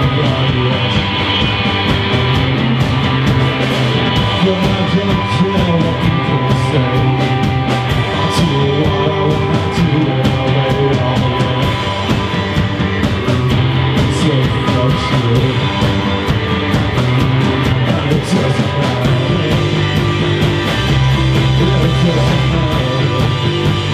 Yeah.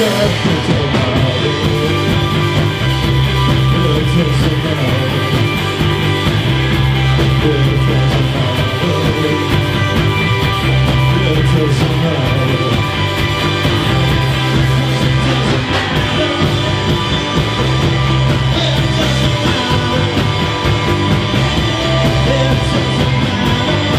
the